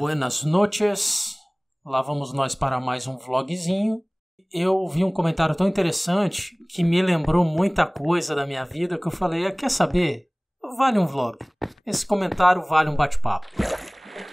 Buenas noches. Lá vamos nós para mais um vlogzinho. Eu vi um comentário tão interessante que me lembrou muita coisa da minha vida que eu falei: ah, quer saber? Vale um vlog. Esse comentário vale um bate-papo.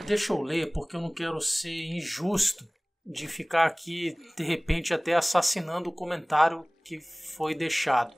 Deixa eu ler porque eu não quero ser injusto de ficar aqui de repente até assassinando o comentário que foi deixado.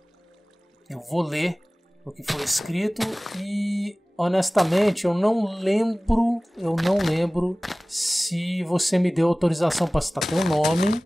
Eu vou ler o que foi escrito e honestamente eu não lembro, eu não lembro se você me deu autorização para citar teu nome.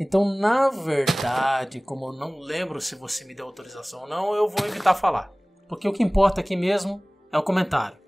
Então, na verdade, como eu não lembro se você me deu autorização ou não, eu vou evitar falar. Porque o que importa aqui mesmo é o comentário.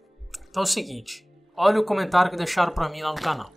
Então é o seguinte, olha o comentário que deixaram para mim lá no canal.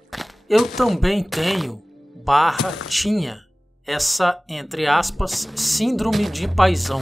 Eu também tenho barra tinha essa entre aspas síndrome de paisão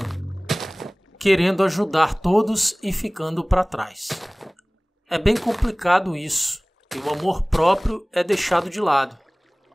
querendo ajudar todos e ficando para trás. É bem complicado isso, e o amor próprio é deixado de lado.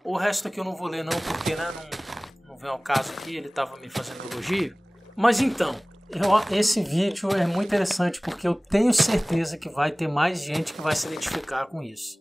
O resto aqui eu não vou ler não, porque né, não, não vem ao caso aqui, ele estava me fazendo elogio. Mas então, eu, esse vídeo é muito interessante porque eu tenho certeza que vai ter mais gente que vai se identificar com isso.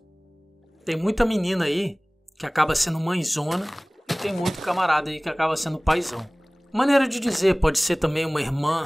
Tem muita menina aí que acaba sendo mãezona e tem muito camarada aí que acaba sendo paizão. Maneira de dizer, pode ser também uma irmã,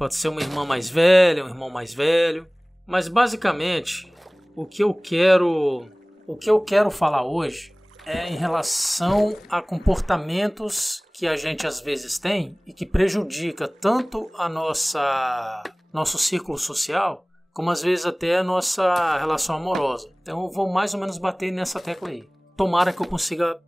Pode ser uma irmã mais velha, um irmão mais velho. Mas basicamente, o que eu quero, o que eu quero falar hoje é em relação a comportamentos que a gente às vezes tem e que prejudica tanto a nossa nosso círculo social, como às vezes até a nossa relação amorosa. Então eu vou mais ou menos bater nessa tecla aí. Tomara que eu consiga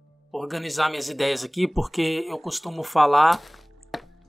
organizar minhas ideias aqui, porque eu costumo falar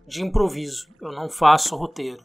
de improviso, eu não faço roteiro.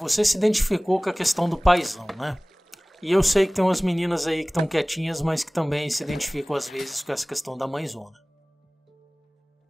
Você se identificou com a questão do paizão, né? E eu sei que tem umas meninas aí que estão quietinhas, mas que também se identificam às vezes com essa questão da mãezona.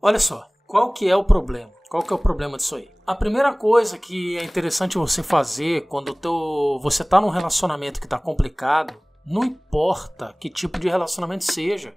Olha só, qual que é o problema? Qual que é o problema disso aí? A primeira coisa que é interessante você fazer quando teu, você está num relacionamento que está complicado, não importa que tipo de relacionamento seja.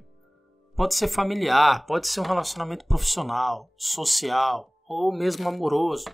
Pode ser familiar, pode ser um relacionamento profissional, social, ou mesmo amoroso.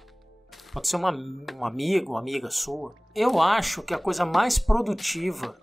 Pode ser uma, um amigo, uma amiga sua. Eu acho que a coisa mais produtiva,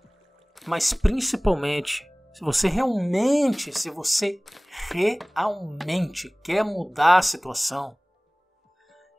mas principalmente se você realmente, se você realmente quer mudar a situação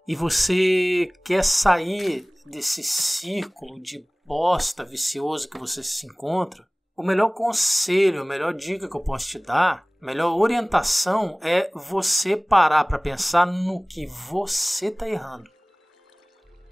e você quer sair desse círculo de bosta vicioso que você se encontra, o melhor conselho, a melhor dica que eu posso te dar melhor orientação é você parar para pensar no que você está errando.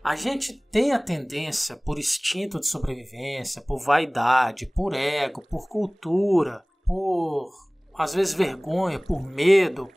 A gente tem a tendência, por instinto de sobrevivência, por vaidade, por ego, por cultura, por às vezes vergonha, por medo,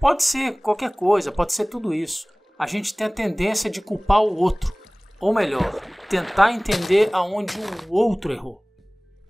pode ser qualquer coisa, pode ser tudo isso. A gente tem a tendência de culpar o outro, ou melhor, tentar entender aonde o outro errou.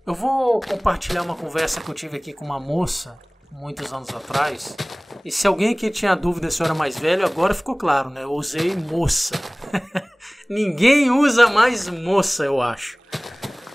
Eu vou compartilhar uma conversa que eu tive aqui com uma moça muitos anos atrás. E se alguém aqui tinha dúvida se eu era mais velho, agora ficou claro, né? Eu usei moça. Ninguém usa mais moça, eu acho.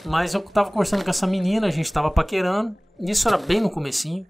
Mas eu tava conversando com essa menina, a gente tava paquerando. Isso era bem no comecinho.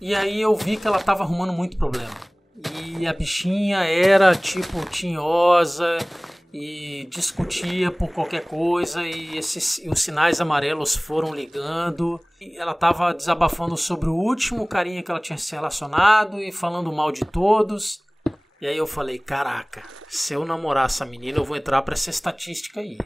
E aí eu vi que ela tava arrumando muito problema. E a bichinha era tipo tinhosa e discutia por qualquer coisa e esses e os sinais amarelos foram ligando. E ela estava desabafando sobre o último carinha que ela tinha se relacionado e falando mal de todos. E aí eu falei, caraca, se eu namorar essa menina, eu vou entrar para essa estatística aí.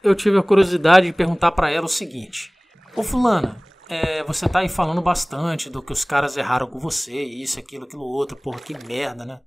Eu tive a curiosidade de perguntar para ela o seguinte: Ô fulana, é, você tá aí falando bastante do que os caras erraram com você, isso, aquilo, aquilo outro, porra, que merda, né?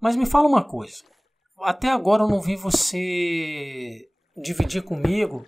Mas me fala uma coisa até agora eu não vi você dividir comigo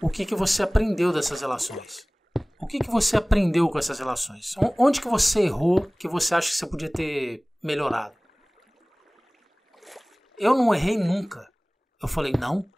o que, que você aprendeu dessas relações. O que, que você aprendeu com essas relações? Onde que você errou que você acha que você podia ter melhorado? Eu não errei nunca. Eu falei, não.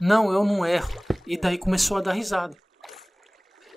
Não, eu não erro. E daí começou a dar risada.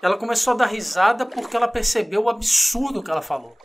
Ela começou a dar risada porque ela percebeu o absurdo que ela falou.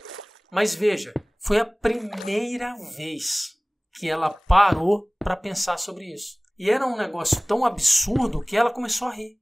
Mas veja, foi a primeira vez que ela parou para pensar sobre isso. E era um negócio tão absurdo que ela começou a rir.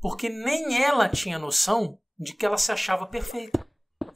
Porque nem ela tinha noção de que ela se achava perfeita.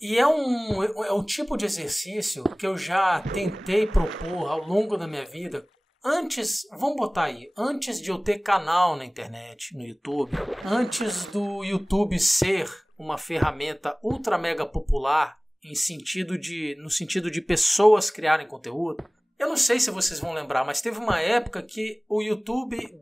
E é um, é um tipo de exercício que eu já tentei propor ao longo da minha vida Antes, vamos botar aí, antes de eu ter canal na internet, no YouTube, antes do YouTube ser uma ferramenta ultra mega popular em sentido de, no sentido de pessoas criarem conteúdo, eu não sei se vocês vão lembrar, mas teve uma época que o YouTube,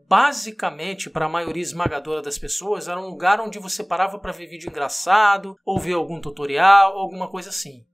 basicamente, para a maioria esmagadora das pessoas, era um lugar onde você parava para ver vídeo engraçado, ou ver algum tutorial, alguma coisa assim.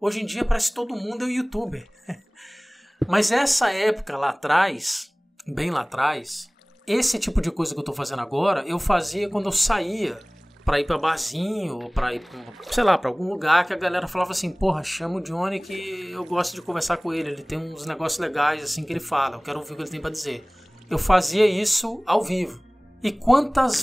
Hoje em dia parece que todo mundo é um youtuber. mas essa época lá atrás, bem lá atrás, esse tipo de coisa que eu estou fazendo agora, eu fazia quando eu saía para ir para barzinho, para ir, pra, sei lá, para algum lugar que a galera falava assim: "Porra, chama o Johnny que eu gosto de conversar com ele, ele tem uns negócios legais assim que ele fala, eu quero ouvir o que ele tem para dizer". Eu fazia isso ao vivo. E quantas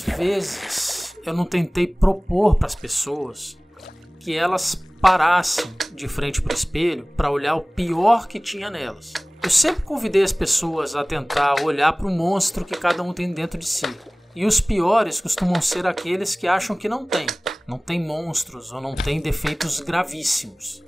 vezes eu não tentei propor para as pessoas que elas parassem de frente para o espelho para olhar o pior que tinha nelas. Eu sempre convidei as pessoas a tentar olhar para o monstro que cada um tem dentro de si. E os piores costumam ser aqueles que acham que não tem, não tem monstros ou não tem defeitos gravíssimos.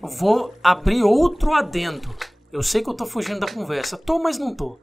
Vou abrir outro adendo. Eu sei que eu tô fugindo da conversa, tô, mas não tô.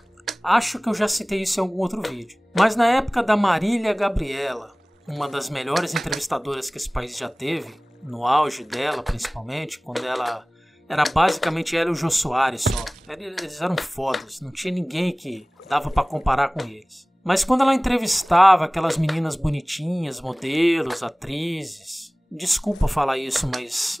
Acho que eu já citei isso em algum outro vídeo. Mas na época da Marília Gabriela, uma das melhores entrevistadoras que esse país já teve, no auge dela principalmente, quando ela era basicamente ela e o Jô Soares só. Eles eram fodas, não tinha ninguém que dava para comparar com eles. Mas quando ela entrevistava aquelas meninas bonitinhas, modelos, atrizes, desculpa falar isso, mas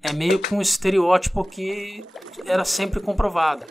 é meio que um estereótipo que era sempre comprovado.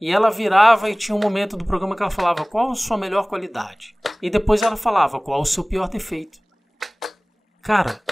E ela virava e tinha um momento do programa que ela falava qual a sua melhor qualidade. E depois ela falava qual o seu pior defeito. Cara,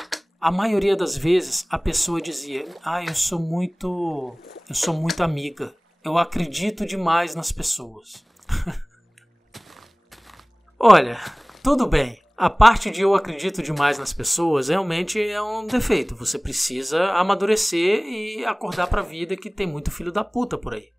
a maioria das vezes a pessoa dizia: "Ah, eu sou muito eu sou muito amiga. Eu acredito demais nas pessoas." Olha, tudo bem. A parte de eu acredito demais nas pessoas realmente é um defeito. Você precisa amadurecer e acordar pra vida que tem muito filho da puta por aí.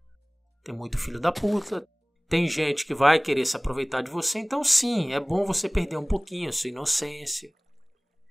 Tem muito filho da puta. Tem gente que vai querer se aproveitar de você. Então, sim, é bom você perder um pouquinho a sua inocência.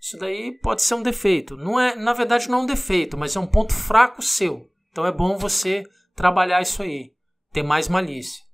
Isso daí pode ser um defeito. Não é, na verdade, não é um defeito, mas é um ponto fraco seu. Então é bom você trabalhar isso aí. Ter mais malícia.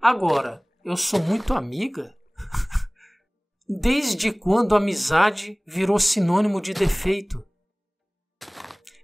Agora, eu sou muito amiga? Desde quando amizade virou sinônimo de defeito?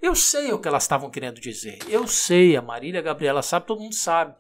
Eu sei o que elas estavam querendo dizer. Eu sei, a Marília a Gabriela sabe, todo mundo sabe.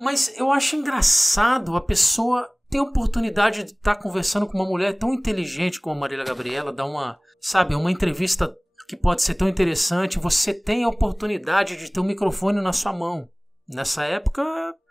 Mas eu acho engraçado a pessoa ter oportunidade de estar conversando com uma mulher tão inteligente como a Marília Gabriela, dar uma, sabe, uma entrevista que pode ser tão interessante. Você tem a oportunidade de ter um microfone na sua mão. Nessa época,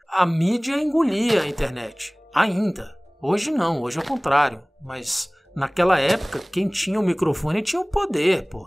a mídia engolia a internet. Ainda. Hoje não, hoje é o contrário. Mas naquela época, quem tinha o microfone tinha o poder, pô.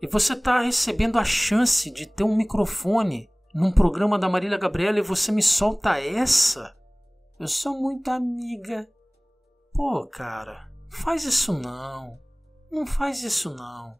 E você tá recebendo a chance de ter um microfone num programa da Marília Gabriela e você me solta essa? Eu sou muito amiga. Pô, cara, faz isso não. Não faz isso não.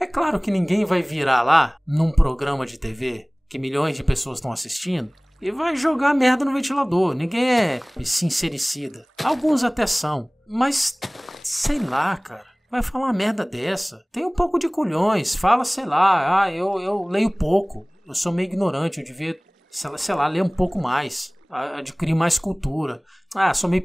É claro que ninguém vai virar lá num programa de TV que milhões de pessoas estão assistindo e vai jogar merda no ventilador. Ninguém é sincericida. Alguns até são. Mas, sei lá, cara. Vai falar uma merda dessa. Tem um pouco de culhões. Fala, sei lá. Ah, eu, eu leio pouco. Eu sou meio ignorante. Eu devia, sei lá, sei lá ler um pouco mais. Adquirir mais cultura. Ah, sou meio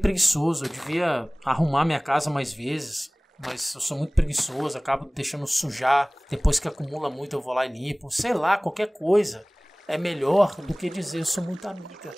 preguiçoso. Eu devia arrumar minha casa mais vezes. Mas eu sou muito preguiçoso. Acabo deixando sujar. Depois que acumula muito, eu vou lá e limpo. Sei lá, qualquer coisa é melhor do que dizer eu sou muito amiga.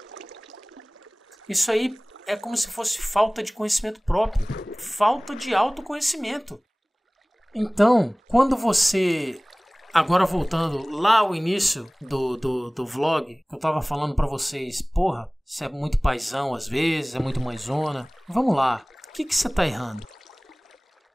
Isso aí é como se fosse falta de conhecimento próprio, falta de autoconhecimento. Então, quando você. Agora voltando lá ao início do, do, do vlog, que eu tava falando para vocês, porra, você é muito paisão às vezes, é muito mãezona. Vamos lá, o que, que você tá errando?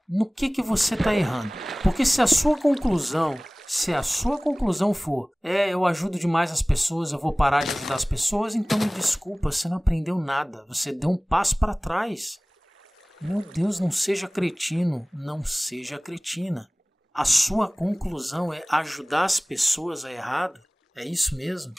No que, que você tá errando? Porque se a sua conclusão se a sua conclusão for, é, eu ajudo demais as pessoas, eu vou parar de ajudar as pessoas, então me desculpa, você não aprendeu nada, você deu um passo para trás. Meu Deus, não seja cretino, não seja cretina. A sua conclusão é ajudar as pessoas a errado? É isso mesmo?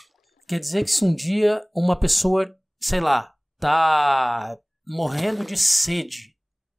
Quer dizer que se um dia uma pessoa, sei lá, tá morrendo de sede,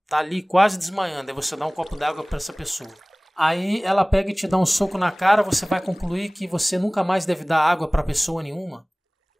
tá ali quase desmaiando, aí você dá um copo d'água para essa pessoa. Aí ela pega e te dá um soco na cara, você vai concluir que você nunca mais deve dar água para pessoa nenhuma.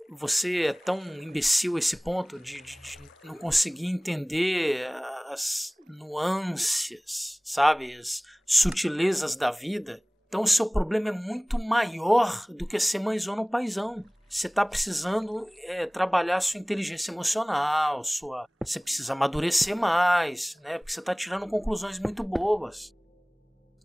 Você é tão imbecil a esse ponto de, de, de não conseguir entender as nuances, sabe, as sutilezas da vida. Então o seu problema é muito maior do que ser mãezona ou paizão. Você está precisando é, trabalhar sua inteligência emocional, sua, você precisa amadurecer mais, né? Porque você está tirando conclusões muito bobas.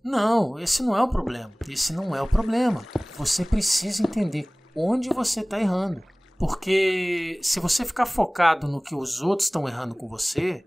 Não, esse não é o problema. Esse não é o problema. Você precisa entender onde você está errando. Porque se você ficar focado no que os outros estão errando com você,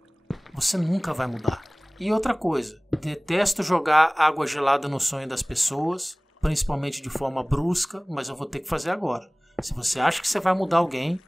você nunca vai mudar. E outra coisa, detesto jogar água gelada no sonho das pessoas, principalmente de forma brusca, mas eu vou ter que fazer agora. Se você acha que você vai mudar alguém,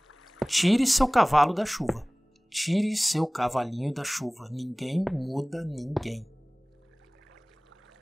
tire seu cavalo da chuva. Tire seu cavalinho da chuva. Ninguém muda ninguém.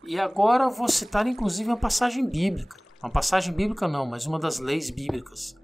E agora vou citar inclusive uma passagem bíblica. Uma passagem bíblica não, mas uma das leis bíblicas.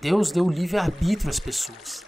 Deus deu livre-arbítrio às pessoas.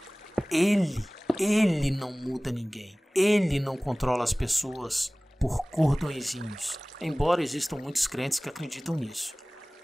Ele, ele não muda ninguém. Ele não controla as pessoas por cordõezinhos. Embora existam muitos crentes que acreditam nisso.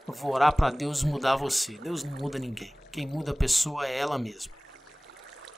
Eu vou orar para Deus mudar você. Deus não muda ninguém. Quem muda a pessoa é ela mesma.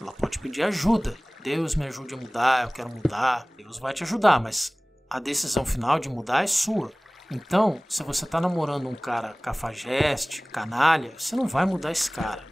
Ela pode pedir ajuda. Deus me ajude a mudar, eu quero mudar. Deus vai te ajudar, mas a decisão final de mudar é sua. Então, se você está namorando um cara cafajeste, canalha, você não vai mudar esse cara.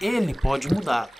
Ele pode mudar.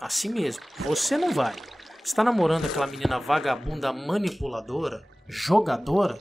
Assim mesmo. Você não vai. Está namorando aquela menina vagabunda manipuladora, jogadora,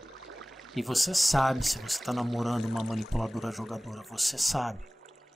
e você sabe se você está namorando uma manipuladora jogadora, você sabe.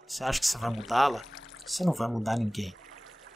Você acha que você vai mudá-la? Você não vai mudar ninguém.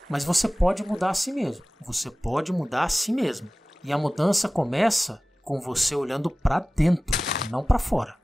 Mas você pode mudar a si mesmo. Você pode mudar a si mesmo. E a mudança começa com você olhando para dentro, não para fora.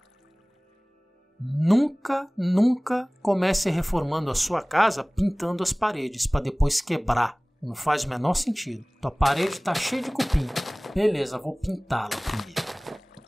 Nunca, nunca comece reformando a sua casa pintando as paredes para depois quebrar. Não faz o menor sentido. Tua parede está cheia de cupim. Beleza, vou pintá-la primeiro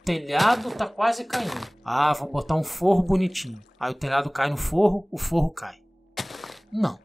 telhado tá quase caindo. Ah, vou botar um forro bonitinho. Aí o telhado cai no forro, o forro cai. Não.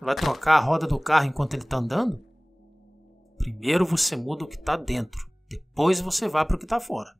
Vai trocar a roda do carro enquanto ele tá andando? Primeiro você muda o que tá dentro, depois você vai para o que tá fora.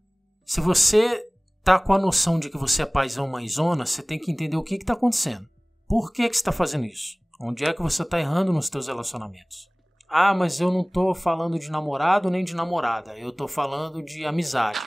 Se você tá com a noção de que você é paizão mãezona, você tem que entender o que está acontecendo. Por que, que está fazendo isso? Onde é que você está errando nos seus relacionamentos? Ah, mas eu não estou falando de namorado nem de namorada, eu estou falando de amizade.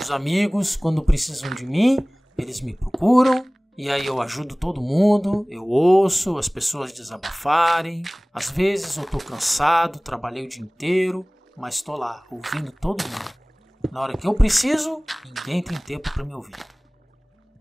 Os amigos, quando precisam de mim, eles me procuram e aí eu ajudo todo mundo, eu ouço as pessoas desabafarem. Às vezes eu tô cansado, trabalhei o dia inteiro, mas tô lá ouvindo todo mundo. Na hora que eu preciso, ninguém tem tempo para me ouvir.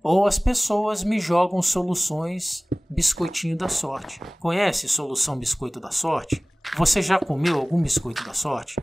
Ou as pessoas me jogam soluções biscoitinho da sorte. Conhece solução biscoito da sorte? Você já comeu algum biscoito da sorte?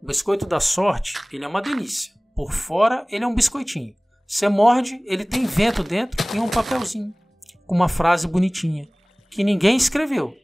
O biscoito da sorte, ele é uma delícia. Por fora, ele é um biscoitinho. Você morde, ele tem vento dentro e um papelzinho com uma frase bonitinha que ninguém escreveu.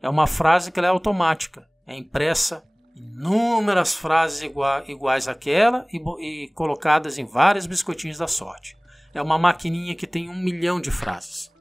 É uma frase que é automática, é impressa inúmeras frases igua iguais àquela e, e colocadas em vários biscoitinhos da sorte. É uma maquininha que tem um milhão de frases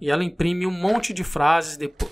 e ela imprime um monte de frases depois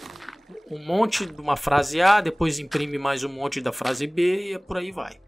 um monte de uma frase A, depois imprime mais um monte da frase B e por aí vai.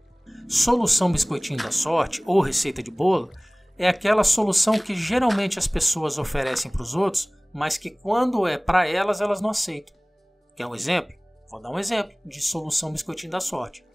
Solução biscoitinho da sorte ou receita de bolo é aquela solução que geralmente as pessoas oferecem para os outros, mas que quando é para elas, elas não aceitam. Quer um exemplo? Vou dar um exemplo de solução biscoitinho da sorte.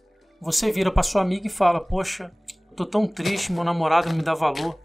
Você vira para sua amiga e fala: Poxa, tô tão triste, meu namorado não me dá valor.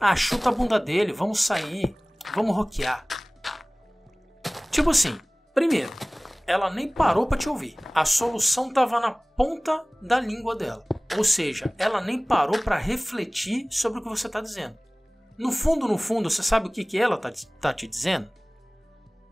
Ah, chuta a bunda dele, vamos sair, vamos roquear. Tipo assim, primeiro, ela nem parou para te ouvir. A solução estava na ponta da língua dela. Ou seja, ela nem parou para refletir sobre o que você está dizendo. No fundo, no fundo, você sabe o que, que ela está tá te dizendo?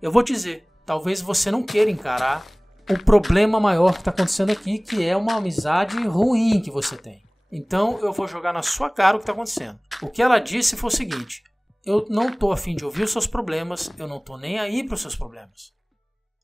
Eu vou dizer, talvez você não queira encarar o problema maior que está acontecendo aqui, que é uma amizade ruim que você tem. Então eu vou jogar na sua cara o que está acontecendo. O que ela disse foi o seguinte: eu não estou afim de ouvir os seus problemas, eu não estou nem aí para os seus problemas.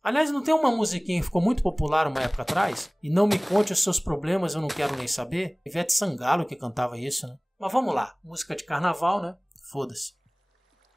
Aliás, não tem uma musiquinha que ficou muito popular uma época atrás? E não me conte os seus problemas, eu não quero nem saber? Ivete Sangalo que cantava isso, né? Mas vamos lá, música de carnaval, né? Foda-se.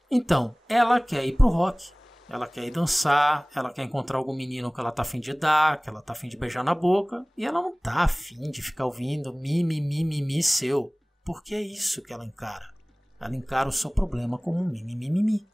Então, ela quer ir pro rock. Ela quer ir dançar, ela quer encontrar algum menino que ela tá afim de dar, que ela tá afim de beijar na boca, e ela não tá afim de ficar ouvindo mi, mi, mi, mi, mi seu. Porque é isso que ela encara. Ela encara o seu problema como um mi, mi, mi, mi, mi.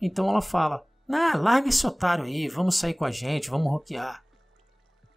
Então ela fala: Ah, larga esse otário aí, vamos sair com a gente, vamos roquear.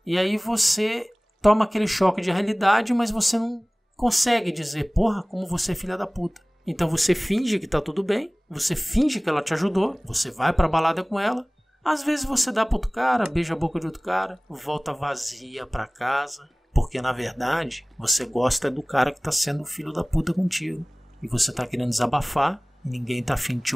E aí você toma aquele choque de realidade, mas você não consegue dizer, porra, como você é filha da puta. Então você finge que tá tudo bem, você finge que ela te ajudou, você vai pra balada com ela. Às vezes você dá pra outro cara, beija a boca de outro cara, volta vazia pra casa. Porque na verdade você gosta do cara que tá sendo filho da puta contigo. E você tá querendo desabafar e ninguém tá afim de te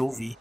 ouvir.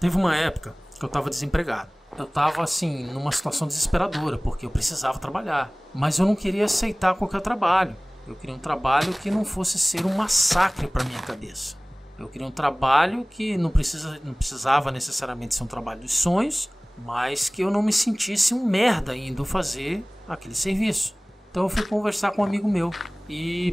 Teve uma época que eu tava desempregado eu tava assim, numa situação desesperadora, porque eu precisava trabalhar. Mas eu não queria aceitar qualquer trabalho. Eu queria um trabalho que não fosse ser um massacre para minha cabeça. Eu queria um trabalho que não, precisa, não precisava necessariamente ser um trabalho dos sonhos, mas que eu não me sentisse um merda indo fazer aquele serviço. Então eu fui conversar com um amigo meu e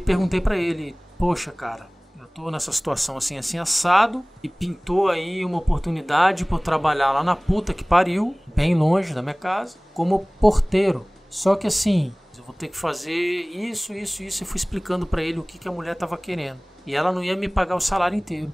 perguntei para ele: Poxa, cara, tô nessa situação assim, assim, assado, e pintou aí uma oportunidade para trabalhar lá na puta que pariu, bem longe da minha casa, como porteiro. Só que assim, eu vou ter que fazer isso, isso, isso, e fui explicando para ele o que, que a mulher tava querendo. E ela não ia me pagar o salário inteiro.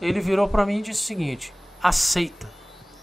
Ele virou para mim e disse o seguinte: aceita.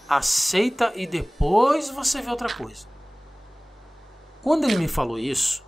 Aceita e depois você vê outra coisa. Quando ele me falou isso,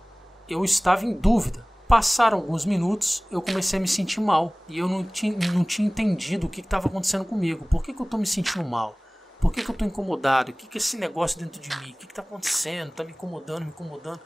eu estava em dúvida Passaram alguns minutos, eu comecei a me sentir mal. E eu não tinha, não tinha entendido o que estava acontecendo comigo. Por que, que eu estou me sentindo mal? Por que, que eu estou incomodado? O que, que é esse negócio dentro de mim? O que está acontecendo? Está me incomodando, me incomodando.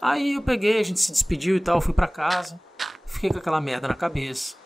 Aí eu peguei, a gente se despediu e tal, fui para casa. Fiquei com aquela merda na cabeça.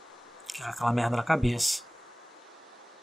Fiquei com aquela merda na cabeça.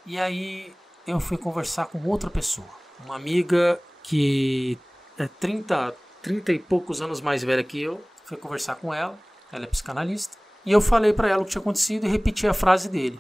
E aí eu fui conversar com outra pessoa. Uma amiga que é 30, 30 e poucos anos mais velha que eu. Fui conversar com ela ela é psicanalista. E eu falei para ela o que tinha acontecido e repeti a frase dele.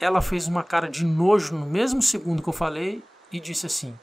Ela fez uma cara de nojo no mesmo segundo que eu falei e disse assim: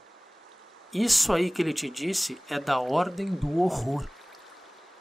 Isso aí que ele te disse é da ordem do horror.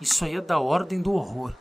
Isso aí é da ordem do horror.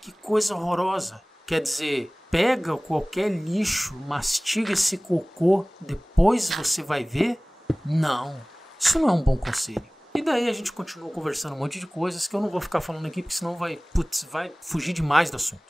Que coisa horrorosa. Quer dizer, pega qualquer lixo, mastiga esse cocô, depois você vai ver? Não. Isso não é um bom conselho. E daí a gente continuou conversando um monte de coisas que eu não vou ficar falando aqui, porque senão vai, putz, vai fugir demais do assunto.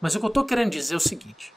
Mas o que eu estou querendo dizer é o seguinte: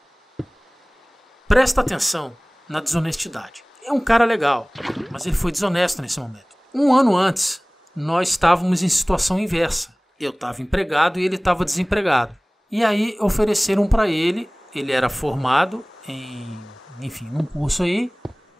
presta atenção na desonestidade. É um cara legal, mas ele foi desonesto nesse momento. Um ano antes, nós estávamos em situação inversa. Eu estava empregado e ele estava desempregado. E aí ofereceram para ele, ele era formado em, enfim, num curso aí,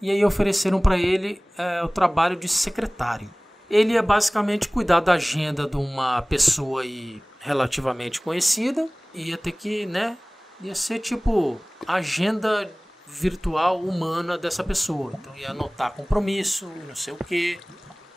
e aí ofereceram para ele é, o trabalho de secretário ele ia basicamente cuidar da agenda de uma pessoa aí relativamente conhecida. Ia ter que, né? Ia ser tipo agenda virtual humana dessa pessoa. Então ia anotar compromisso, não sei o que.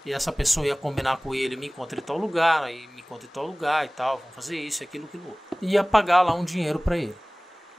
E essa pessoa ia combinar com ele, me encontra em tal lugar, aí me encontra em tal lugar e tal, vamos fazer isso, aquilo, aquilo outro. Ia pagar lá um dinheiro para ele.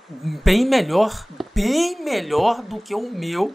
Bem melhor, bem melhor do que o meu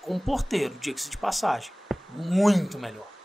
como porteiro, diga-se de passagem. Muito melhor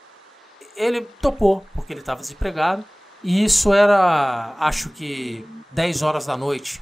ele topou, porque ele estava desempregado. E isso era, acho que, 10 horas da noite.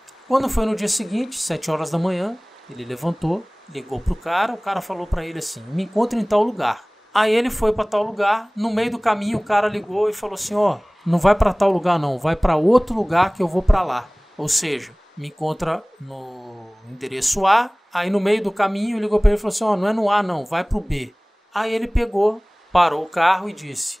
Quando foi no dia seguinte, 7 horas da manhã, ele levantou, ligou pro cara, o cara falou para ele assim: "Me encontre em tal lugar". Aí ele foi para tal lugar, no meio do caminho o cara ligou e falou assim: "Ó, oh, não vai para tal lugar não, vai para outro lugar que eu vou para lá". Ou seja, me encontra no endereço A, aí no meio do caminho ligou para ele e falou assim: "Ó, oh, não é no A não, vai pro B". Aí ele pegou, parou o carro e disse: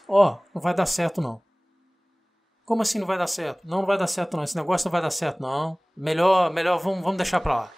Ó, oh, não vai dar certo não. Como assim não vai dar certo? Não, não vai dar certo não. Esse negócio não vai dar certo não. Melhor, melhor, vamos, vamos deixar pra lá.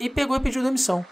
E pegou e pediu demissão.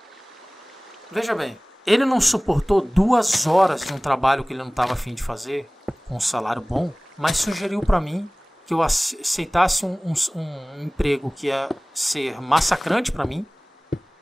Veja bem, ele não suportou duas horas de um trabalho que ele não estava afim de fazer, com um salário bom, mas sugeriu para mim que eu aceitasse um, um, um, emprego que ia ser massacrante para mim,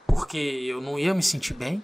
porque eu não ia me sentir bem,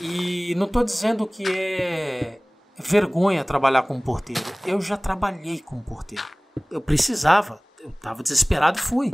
e não estou dizendo que é vergonha trabalhar como porteiro. Eu já trabalhei como porteiro. Eu precisava. Eu estava desesperado e fui.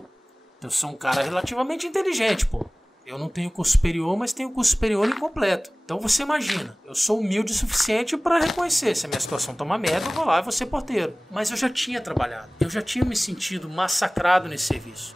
Eu sou um cara relativamente inteligente, pô. Eu não tenho curso superior, mas tenho curso superior incompleto. Então você imagina, eu sou humilde o suficiente para reconhecer se a minha situação tá uma merda, eu vou lá e vou ser porteiro. Mas eu já tinha trabalhado, eu já tinha me sentido massacrado nesse serviço.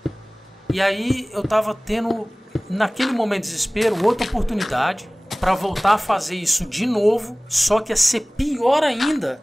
E aí eu tava tendo, naquele momento de desespero, outra oportunidade para voltar a fazer isso de novo, só que ia ser pior ainda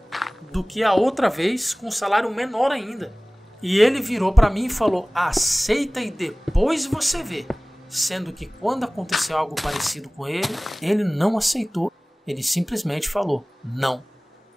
do que a outra vez, com salário menor ainda. E ele virou para mim e falou: aceita e depois você vê. Sendo que quando aconteceu algo parecido com ele, ele não aceitou. Ele simplesmente falou: não,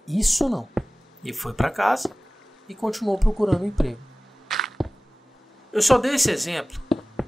isso não. E foi para casa e continuou procurando emprego. Eu só dei esse exemplo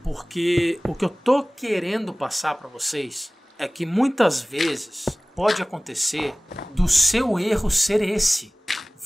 porque o que eu tô querendo passar para vocês é que muitas vezes pode acontecer do seu erro ser esse.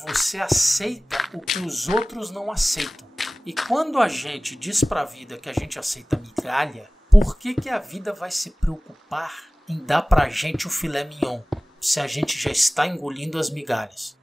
Você aceita o que os outros não aceitam. E quando a gente diz para a vida que a gente aceita migalha, por que, que a vida vai se preocupar em dar para a gente o filé mignon se a gente já está engolindo as migalhas?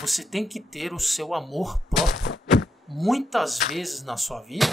Você tem que ter o seu amor próprio. Muitas vezes na sua vida,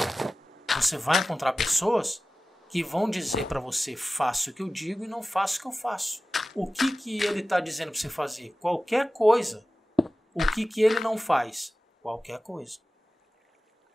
você vai encontrar pessoas que vão dizer para você faça o que eu digo e não faça o que eu faço. O que que ele está dizendo para você fazer? Qualquer coisa. O que que ele não faz? Qualquer coisa.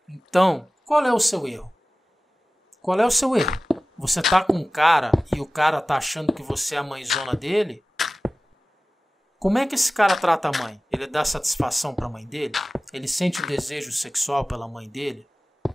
Então, qual é o seu erro? Qual é o seu erro? Você tá com um cara e o cara tá achando que você é a mãezona dele? Como é que esse cara trata a mãe? Ele dá satisfação para a mãe dele? Ele sente desejo sexual pela mãe dele?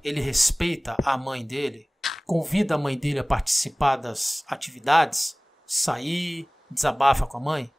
Ele respeita a mãe dele? Convida a mãe dele a participar das atividades, sair, desabafa com a mãe?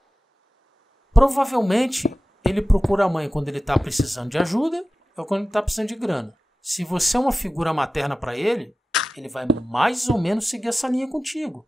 Provavelmente ele procura a mãe quando ele está precisando de ajuda ou quando ele está precisando de grana. Se você é uma figura materna para ele, ele vai mais ou menos seguir essa linha contigo.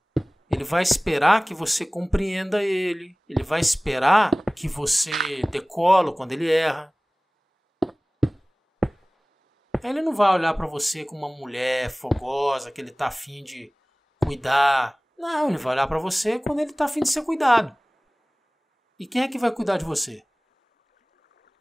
Ele vai esperar que você compreenda ele. Ele vai esperar que você decolo quando ele erra. Ele não vai olhar para você como uma mulher fogosa, que ele tá afim de cuidar. Não, ele vai olhar para você quando ele tá afim de ser cuidado. E quem é que vai cuidar de você?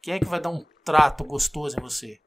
Quem é que vai dar um trato gostoso em você?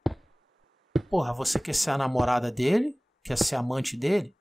Porra, você quer ser a namorada dele? Quer ser amante dele?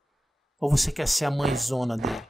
Ou você quer ser a mãezona dele?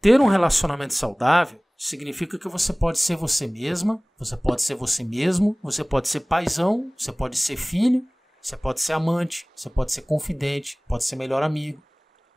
Ter um relacionamento saudável significa que você pode ser você mesma, você pode ser você mesmo, você pode ser paizão, você pode ser filho, você pode ser amante, você pode ser confidente, pode ser melhor amigo.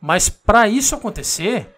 Mas para isso acontecer,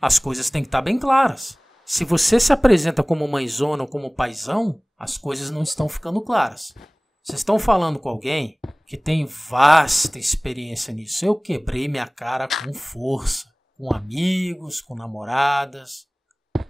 as coisas têm que estar tá bem claras. Se você se apresenta como mãezona ou como paizão, as coisas não estão ficando claras. Vocês estão falando com alguém que tem vasta experiência nisso. Eu quebrei minha cara com força, com amigos, com namoradas.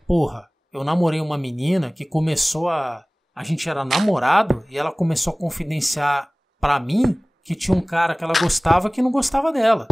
Porra, eu namorei uma menina que começou a. A gente era namorado e ela começou a confidenciar para mim que tinha um cara que ela gostava que não gostava dela.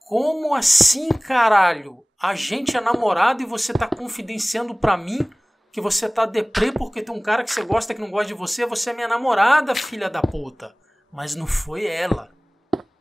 Como assim, caralho? A gente é namorado e você tá confidenciando para mim que você tá deprê porque tem um cara que você gosta que não gosta de você, você é minha namorada, filha da puta. Mas não foi ela.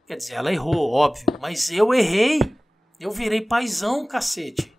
Quer dizer, ela errou, óbvio, mas eu errei. Eu virei paizão, cacete.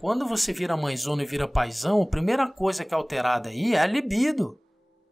Quando você vira mãezona e vira paizão, a primeira coisa que é alterada aí é a libido.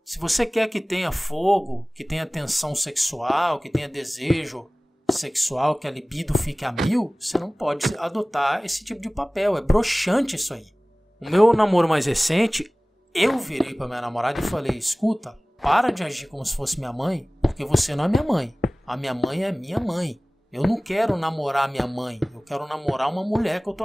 Se você quer que tenha fogo, que tenha tensão sexual, que tenha desejo sexual, que a libido fique a mil, você não pode adotar esse tipo de papel. É broxante isso aí. O meu namoro mais recente, eu virei para minha namorada e falei: escuta, para de agir como se fosse minha mãe, porque você não é minha mãe. A minha mãe é minha mãe. Eu não quero namorar minha mãe. Eu quero namorar uma mulher que eu tô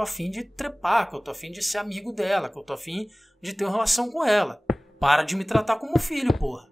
afim de trepar, que eu tô afim de ser amigo dela, que eu tô afim de ter uma relação com ela. Para de me tratar como filho, porra.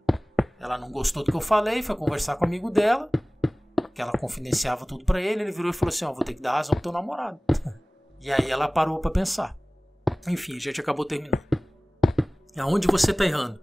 Ela não gostou do que eu falei, foi conversar com o amigo dela, que ela confidenciava tudo para ele. Ele virou e falou assim: Ó, vou ter que dar razão pro teu namorado. e aí ela parou para pensar. Enfim, a gente acabou terminando. Aonde você tá errando?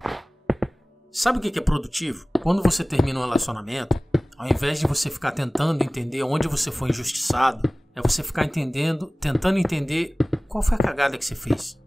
Sabe o que é produtivo? Quando você termina um relacionamento, ao invés de você ficar tentando entender onde você foi injustiçado, é você ficar entendendo, tentando entender qual foi a cagada que você fez,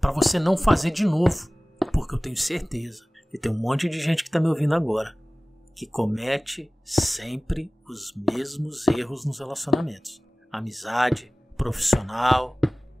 para você não fazer de novo porque eu tenho certeza que tem um monte de gente que está me ouvindo agora que comete sempre os mesmos erros nos relacionamentos. Amizade, profissional,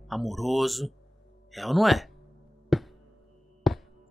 amoroso. É ou não é?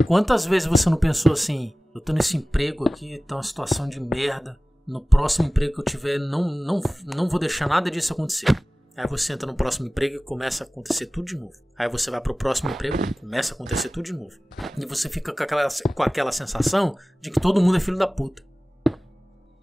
Quantas vezes você não pensou assim, eu tô nesse emprego aqui, tá uma situação de merda, no próximo emprego que eu tiver não, não, não vou deixar nada disso acontecer. Aí você entra no próximo emprego e começa a acontecer tudo de novo. Aí você vai pro próximo emprego e começa a acontecer tudo de novo. E você fica com aquela, com aquela sensação de que todo mundo é filho da puta.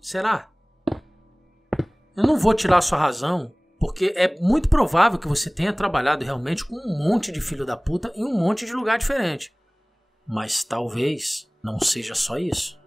Será? Eu não vou tirar sua razão, porque é muito provável que você tenha trabalhado realmente com um monte de filho da puta em um monte de lugar diferente. Mas talvez não seja só isso.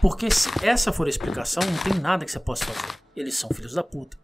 Porque se essa for a explicação, não tem nada que você possa fazer. Eles são filhos da puta.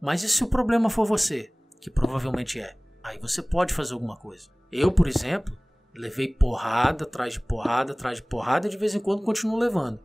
Mas e se o problema for você? Que provavelmente é. Aí você pode fazer alguma coisa. Eu, por exemplo, levei porrada atrás de porrada atrás de porrada e de vez em quando continuo levando.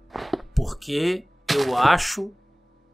Porque eu acho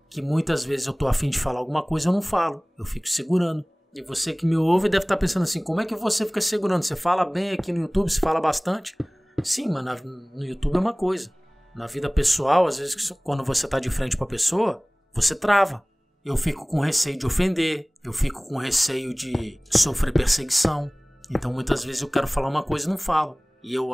que muitas vezes eu tô afim de falar alguma coisa e eu não falo. Eu fico segurando. E você que me ouve deve estar tá pensando assim: como é que você fica segurando? Você fala bem aqui no YouTube, você fala bastante. Sim, mas no YouTube é uma coisa. Na vida pessoal, às vezes, quando você está de frente para a pessoa, você trava. Eu fico com receio de ofender, eu fico com receio de sofrer perseguição. Então, muitas vezes eu quero falar uma coisa e não falo. E eu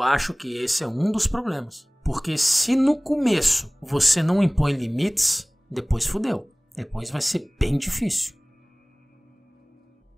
acho que esse é um dos problemas. Porque se no começo você não impõe limites, depois fudeu. Depois vai ser bem difícil.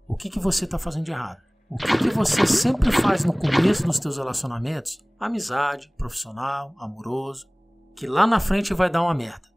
O que, que você está fazendo de errado? O que, que você sempre faz no começo dos teus relacionamentos? Amizade, profissional, amoroso, que lá na frente vai dar uma merda.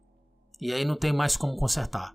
E aí não tem mais como consertar.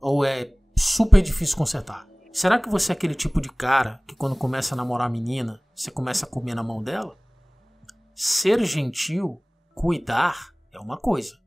Ou é super difícil consertar. Será que você é aquele tipo de cara que quando começa a namorar a menina, você começa a comer na mão dela? Ser gentil, cuidar é uma coisa.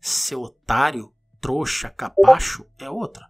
Ser otário, trouxa, capacho é outra.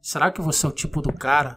Será que você é o tipo do cara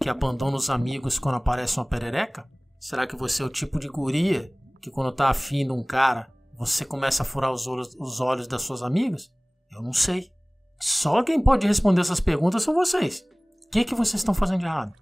que abandona os amigos quando aparece uma perereca? Será que você é o tipo de guria que quando tá afim de um cara, você começa a furar os olhos, os olhos das suas amigas? Eu não sei. Só quem pode responder essas perguntas são vocês. O que, que vocês estão fazendo de errado?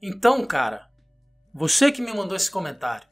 Então, cara, você que me mandou esse comentário.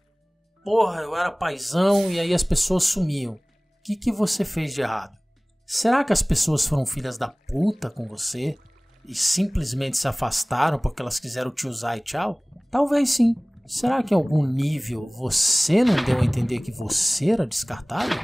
Porra, eu era paizão e aí as pessoas sumiam. O que, que você fez de errado? Será que as pessoas foram filhas da puta com você? e simplesmente se afastaram porque elas quiseram te usar e tchau? Talvez sim. Será que em algum nível você não deu a entender que você era descartável?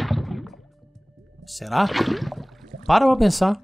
Será? Para pra pensar.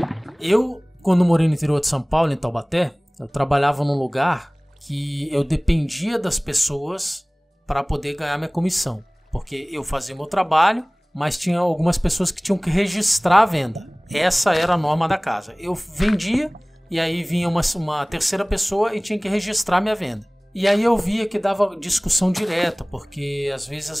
Eu, quando morei no interior de São Paulo, em Taubaté, eu trabalhava num lugar que eu dependia das pessoas para poder ganhar minha comissão. Porque eu fazia meu trabalho, mas tinha algumas pessoas que tinham que registrar a venda. Essa era a norma da casa. Eu vendia e aí vinha uma, uma terceira pessoa e tinha que registrar minha venda. E aí eu via que dava discussão direta, porque às vezes as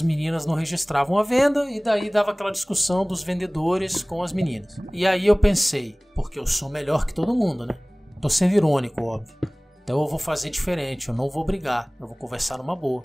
meninas não registravam a venda e daí dava aquela discussão dos vendedores com as meninas. E aí eu pensei, porque eu sou melhor que todo mundo, né? Tô sendo irônico, óbvio. Então eu vou fazer diferente, eu não vou brigar, eu vou conversar numa boa.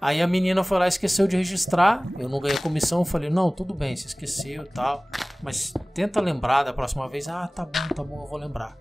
Aí a menina foi lá e esqueceu de registrar. Eu não ganhei comissão. Eu falei, não, tudo bem, você esqueceu e tal. Mas tenta lembrar da próxima vez. Ah, tá bom, tá bom, eu vou lembrar.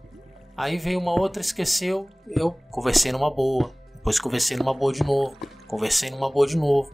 Aí veio uma outra, esqueceu. Eu conversei numa boa. Depois conversei numa boa de novo. Conversei numa boa de novo.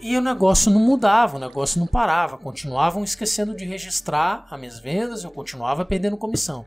E o negócio não mudava, o negócio não parava. Continuavam esquecendo de registrar as minhas vendas, eu continuava perdendo comissão.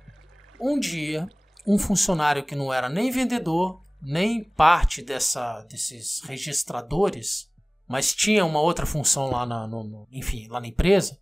Um dia, um funcionário que não era nem vendedor, nem parte dessa, desses registradores, mas tinha uma outra função lá na, no, no, enfim, lá na empresa,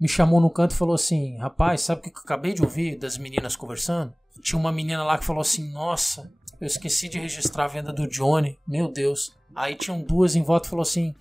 me chamou no canto e falou assim: Rapaz, sabe o que eu acabei de ouvir das meninas conversando? Tinha uma menina lá que falou assim: Nossa, eu esqueci de registrar a venda do Johnny, meu Deus. Aí tinham duas em volta e falou assim: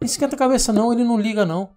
Não esquenta a cabeça, não, ele não liga, não.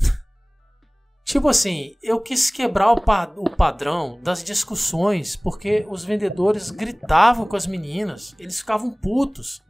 Tipo assim, eu quis quebrar o, pa o padrão das discussões porque os vendedores gritavam com as meninas, eles ficavam putos.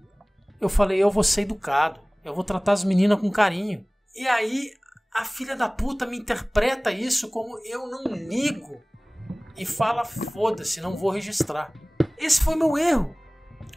Eu falei, eu vou ser educado, eu vou tratar as meninas com carinho. E aí a filha da puta me interpreta isso como eu não ligo e fala foda-se, não vou registrar. Esse foi meu erro.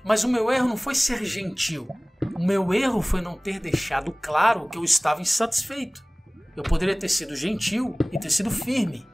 Mas o meu erro não foi ser gentil. O meu erro foi não ter deixado claro que eu estava insatisfeito. Eu poderia ter sido gentil e ter sido firme.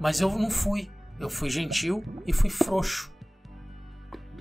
Mas eu não fui. Eu fui gentil e fui frouxo.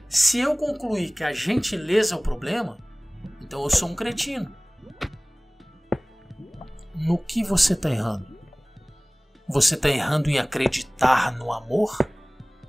Se eu concluir que a gentileza é o problema, então eu sou um cretino. No que você está errando? Você está errando em acreditar no amor?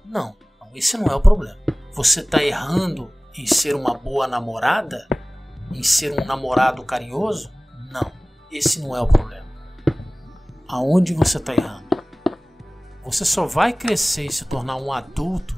Não, esse não é o problema. Você está errando em ser uma boa namorada? Em ser um namorado carinhoso? Não. Esse não é o problema. aonde você está errando. Você só vai crescer e se tornar um adulto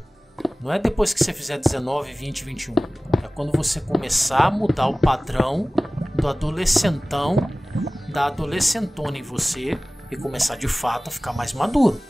não é depois que você fizer 19, 20, 21. É quando você começar a mudar o padrão do adolescentão, da adolescentona em você e começar de fato a ficar mais maduro.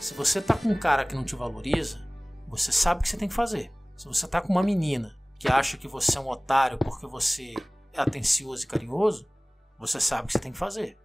Se você tá com um cara que não te valoriza, você sabe o que você tem que fazer. Se você tá com uma menina que acha que você é um otário porque você é atencioso e carinhoso, você sabe o que você tem que fazer.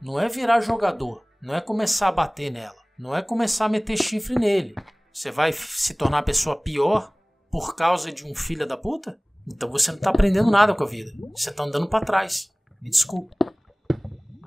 Não é virar jogador, não é começar a bater nela, não é começar a meter chifre nele. Você vai se tornar a pessoa pior por causa de um filho da puta? Então você não tá aprendendo nada com a vida. Você tá andando para trás. Me desculpa.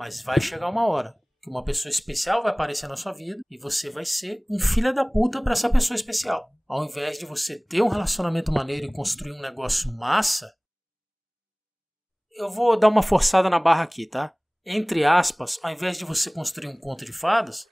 Mas vai chegar uma hora que uma pessoa especial vai aparecer na sua vida e você vai ser um filho da puta para essa pessoa especial. Ao invés de você ter um relacionamento maneiro e construir um negócio massa, eu vou dar uma forçada na barra aqui, tá? Entre aspas, ao invés de você construir um conto de fadas,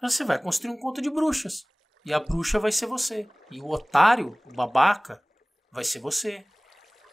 você vai construir um conto de bruxas. E a bruxa vai ser você. E o otário, o babaca, vai ser você.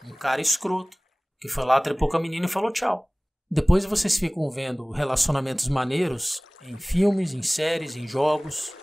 Um cara escroto, que foi lá, trepou com a menina e falou tchau. Depois vocês ficam vendo relacionamentos maneiros em filmes, em séries, em jogos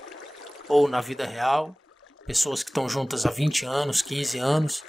ou na vida real. Pessoas que estão juntas há 20 anos, 15 anos.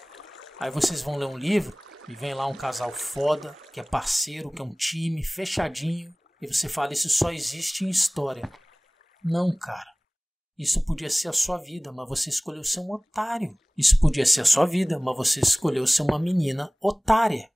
Aí vocês vão ler um livro e vem lá um casal foda, que é parceiro, que é um time fechadinho. E você fala: Isso só existe em história. Não, cara. Isso podia ser a sua vida, mas você escolheu ser um otário. Isso podia ser a sua vida, mas você escolheu ser uma menina otária.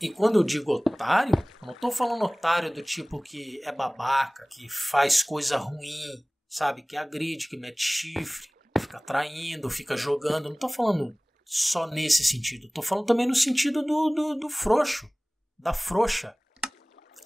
E quando eu digo otário, eu não estou falando otário do tipo que é babaca, que faz coisa ruim, sabe? Que agride, que mete chifre, fica traindo, fica jogando. não estou falando só nesse sentido. Estou falando também no sentido do, do, do frouxo, da frouxa.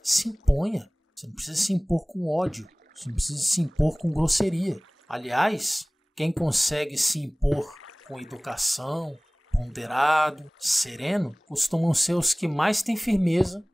Se imponha. Você não precisa se impor com ódio. Você não precisa se impor com grosseria. Aliás, quem consegue se impor com educação, ponderado, sereno, costumam ser os que mais têm firmeza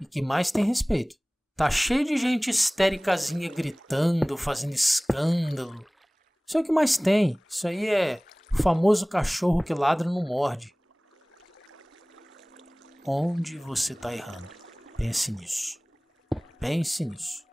e que mais têm respeito. Tá cheio de gente histéricazinha gritando, fazendo escândalo. Isso é o que mais tem. Isso aí é o famoso cachorro que ladra não morde. Onde você tá errando? Pense nisso. Pense nisso.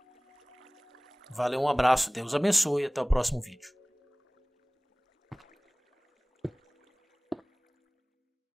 Valeu, um abraço, Deus abençoe e até o próximo vídeo.